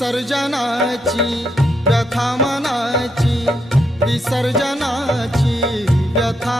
विसर्जनाची व्यथा मनाची विसर्जनाची व्यथा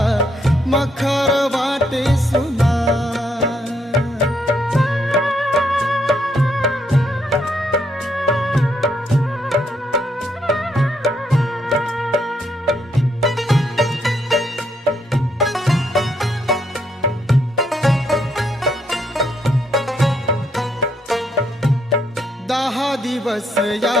दहा दिवस या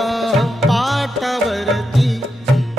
पाटावरती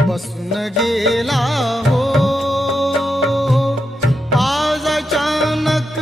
बसून गेला हो. आज अचानक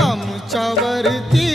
आमच्यावरती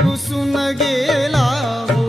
रुसून गेला हो.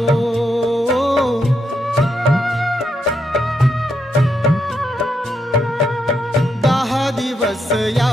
दहा दिवस या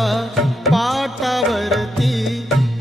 पाटावरती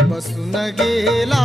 बसून गेला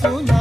सुना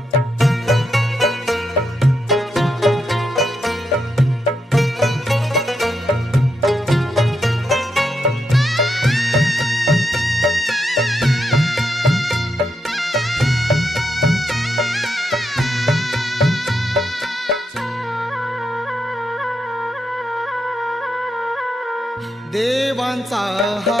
देवांचा हा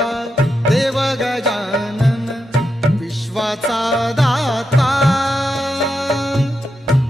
देव गजानन विश्वाचा दाता.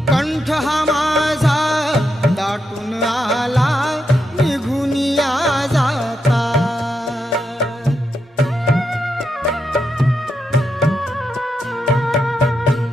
कंठ हा माझा दाटून आला निघून या जाता.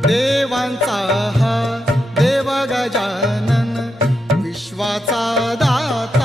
देवांचा हा देव गजानन विश्वाचा दाता.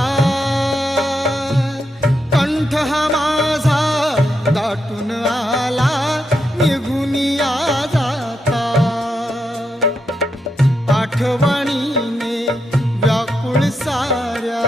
साऱ्या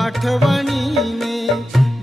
आठवणीने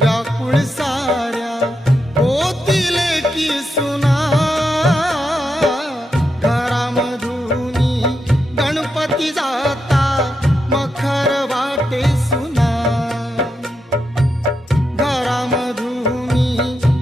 व्याकुळ साऱ्या होतील की सुना घरामधून गणपती जाता मखर वाटे सुना. घरामधून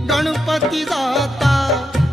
गणपती जाता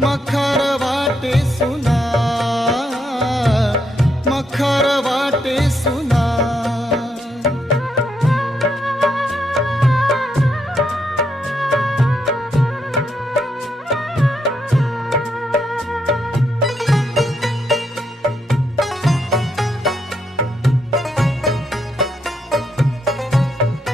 मखर वाटे सुना. मखर वाटे सुना.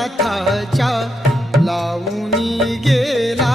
एकनाथाच्या लावून गेला.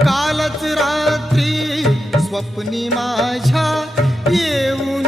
कालच रात्री स्वप्नी माझ्या येऊन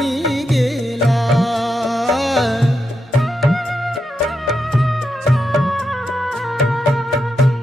गेला.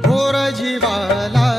घोर जीवाला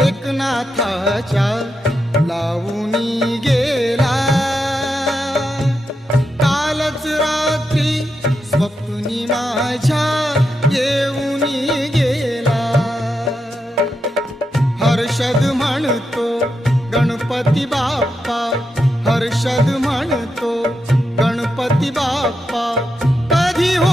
एकनाथाच्या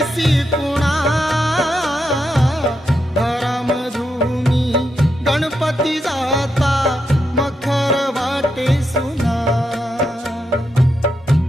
सांगू कैसी कुणा घरामधूनी गणपती जाता मखर वाटे सुना.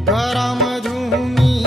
घरामधूनी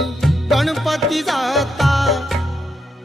गणपती जाता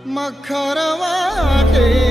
मखर वाटे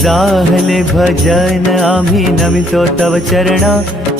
जाहले भजन आम्ही नमितो तव चरणा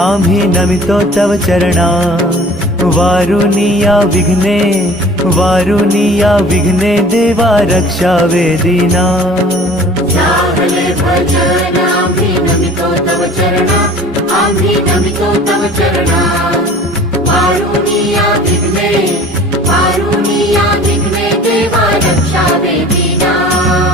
आम्ही नमितो तव चरणा। वारुनिया विघ्ने वारुनिया विघ्ने देवा रक्षा वेदिना। चरणा आम्ही नमितो तव चरणा। पारुनिया विघ्ने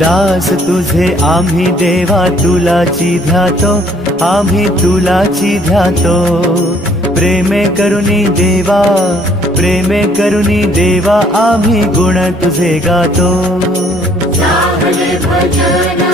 दास तुझे आम्ही देवा तुलाची ध्यातो आम्ही तुलाची ध्यातो. प्रेमे करुणी देवा प्रेमे करुणी देवा आम्ही गुण तुझे गातो.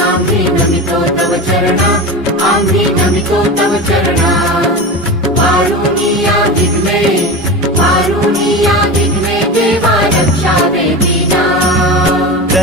आम्ही नमितो तव चरणा आम्ही नमितो तव चरणा.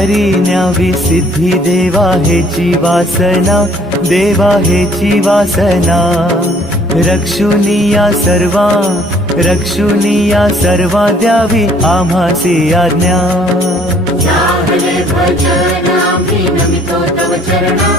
तरी न्यावी सिद्धी देवा हेची वासना देवा हेची वासना रक्षुनिया सर्वा रक्षुनिया सर्वा द्यावी आम्हासी आज्ञा. चाहले भजन आम्ही नमितो तव चरणा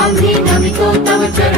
आम्ही नमितो तव चरणा.